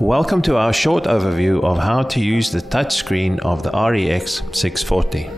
Welcome to our short overview of how to use the touchscreen of the REX 640.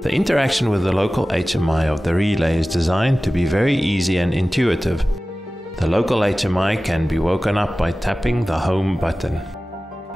The interaction with the local HMI of the relay is designed to be very easy and intuitive. The local HMI can be woken up by tapping the home button.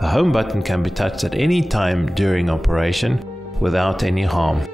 The home button can be touched at any time during operation without any harm.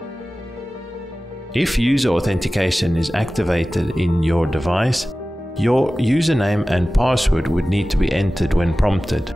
If user authentication is activated in your device, your username and password would need to be entered when prompted.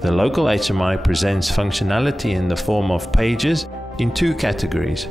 The local HMI presents functionality in the form of pages in two categories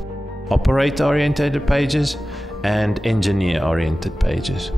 operator oriented pages and engineer oriented pages.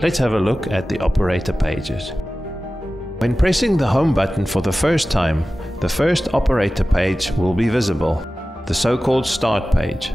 Let's have a look at the operator pages. When pressing the home button for the first time, the first operator page will be visible, the so-called start page.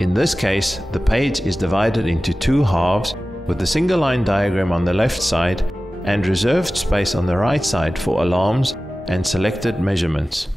In this case, the page is divided into two halves with the single line diagram on the left side and reserved space on the right side for alarms and selected measurements.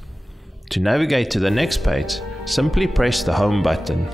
To navigate to the next page, simply press the Home button.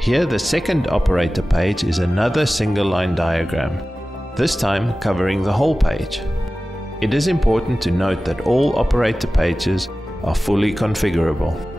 Here the second operator page is another single line diagram, this time covering the whole page. It is important to note that all operator pages are fully configurable.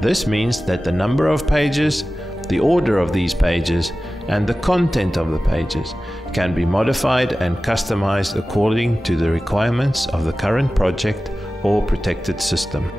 This means that the number of pages, the order of these pages, and the content of the pages can be modified and customized according to the requirements of the current project or protected system.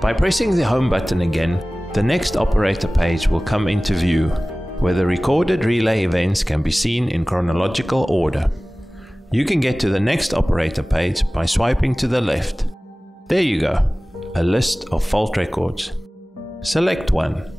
By pressing the Home button again, the next operator page will come into view, where the recorded relay events can be seen in chronological order. You can get to the next operator page by swiping to the left. There you go, a list of fault records. Select one.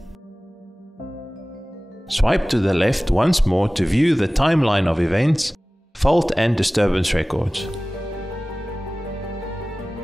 Swipe to the left once more to view the timeline of events, fault and disturbance records.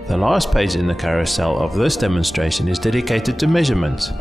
The last page in the carousel of this demonstration is dedicated to measurements.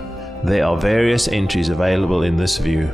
There are various entries available in this view.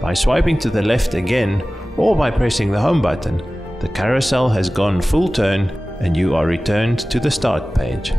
By swiping to the left again or by pressing the home button, the carousel has gone full turn and you are returned to the start page.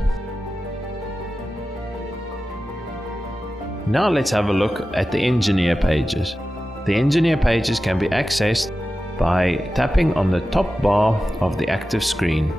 Now let's have a look at the engineer pages. The engineer pages can be accessed by tapping on the top bar of the active screen.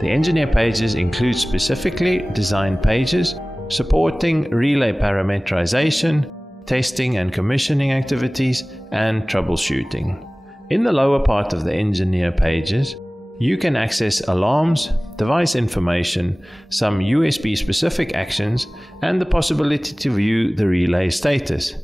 The engineer pages include specifically designed pages supporting relay parameterization, testing and commissioning activities, and troubleshooting. In the lower part of the engineer pages, you can access alarms, device information, some USB specific actions, and the possibility to view the relay status.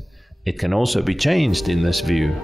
It can also be changed in this view.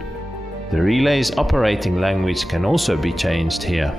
The relay's operating language can also be changed here.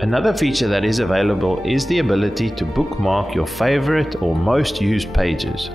Another feature that is available is the ability to bookmark your favorite or most used pages.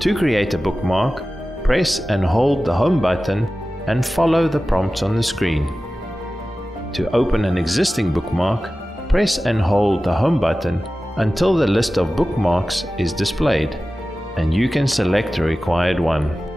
To create a bookmark, press and hold the home button and follow the prompts on the screen. To open an existing bookmark, press and hold the home button until the list of bookmarks is displayed and you can select the required one.